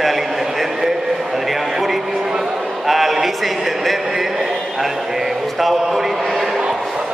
al intendente Adrián Curi, al viceintendente eh, Gustavo Curi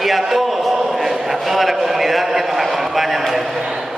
y a todos, a toda la comunidad que nos acompaña.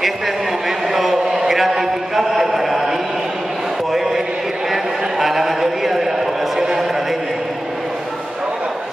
Este es un momento gratificante para mí poder dirigirme a la mayoría de la población australeña.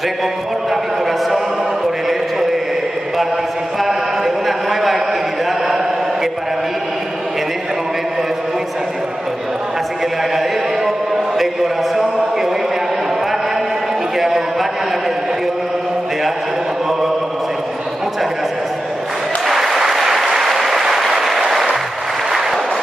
Reconforta mi corazón por el hecho de participar de una nueva actividad que para mí en este momento es muy satisfactoria. Así que le agradezco de corazón que hoy me acompañen y que acompañen la gestión de H como todos lo conocemos. Muchas gracias.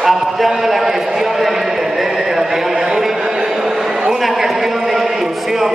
Apoyando la gestión del intendente Adrián Curi, una gestión de inclusión,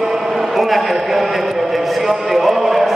una gestión de protección de obras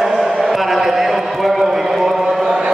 para tener un pueblo mejor,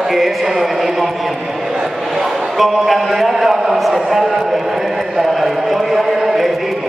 que eso lo venimos viendo. Como candidato a concejal del Frente para la Victoria, les digo,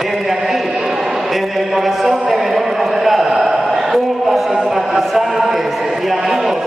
desde aquí, desde el corazón de de Estrada, junto a simpatizantes y amigos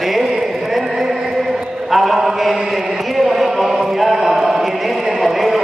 de este frente, a los que entendieron y confiaron en este modelo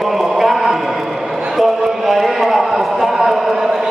como cambio, continuaremos apostando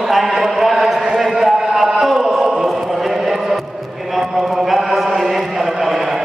a encontrar respuesta a todos los proyectos que nos propongamos en esta localidad.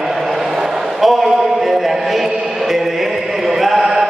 Hoy, desde aquí, desde este lugar,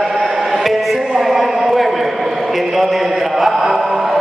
pensemos en un pueblo en donde el trabajo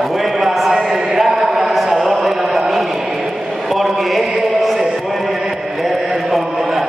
vuelva a ser el gran organizador de la familia, porque esto se puede entender y completar.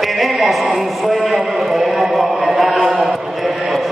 Tenemos un sueño que podemos completar los proyectos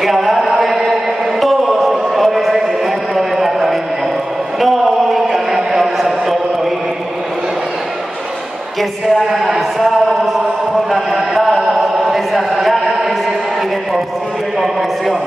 que abarquen todos los sectores de nuestro departamento, no únicamente al sector político que sean analizados, fundamentados, desafiantes y de posible concreción.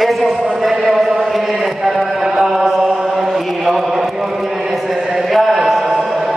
Esos proyectos tienen que estar afrontados y los objetivos tienen que ser claros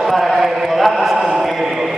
para que podamos cumplirlos.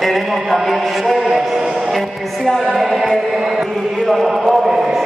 Tenemos también sueños, especialmente dirigidos a los jóvenes,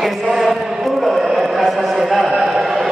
que son el futuro de nuestra sociedad.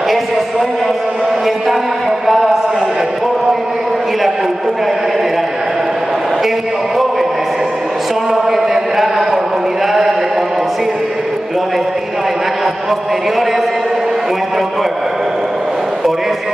Esos sueños están enfocados hacia el deporte y la cultura en general. Estos jóvenes son los que tendrán oportunidades de destinos en años posteriores nuestro pueblo. Por eso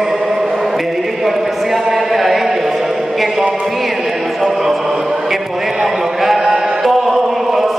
me dirijo especialmente a ellos que confíen en nosotros, que podemos lograr todos juntos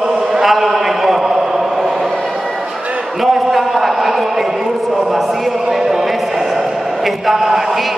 algo mejor. No estamos aquí con discursos vacíos de promesas, estamos aquí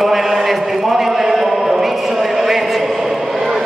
con el testimonio del compromiso del pecho,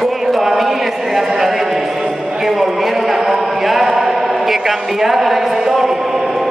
junto a miles de astradeños que volvieron a confiar que cambiar la historia,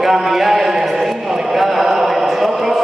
cambiar el destino de cada uno de nosotros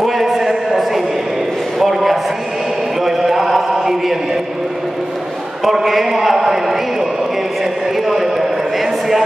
puede ser posible, porque así lo estamos viviendo. Porque hemos aprendido que el sentido de pertenencia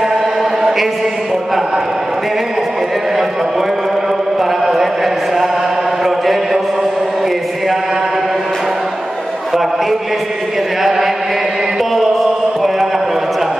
es importante. Debemos querer nuestro pueblo para poder realizar proyectos que sean factibles y que realmente todos puedan aprovechar.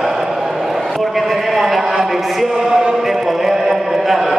Porque tenemos la de poder completarlo.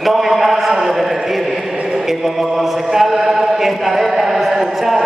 No me canso de repetir que como concejal estaré para escuchar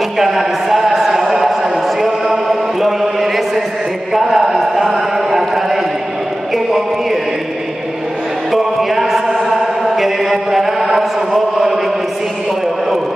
y canalizar hacia una solución los intereses de cada habitante altareño que confíe en mí. Confianza que demostrará con su voto el 25 de octubre.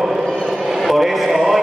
Por eso hoy,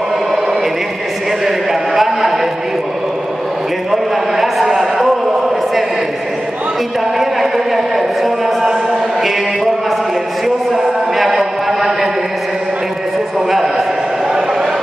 en este cierre de campaña, les digo, les doy las gracias y también a aquellas personas que en forma silenciosa me acompañan desde, desde sus hogares.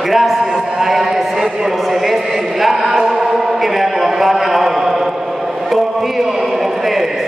Gracias a este círculo celeste y blanco que me acompaña hoy. Confío en ustedes.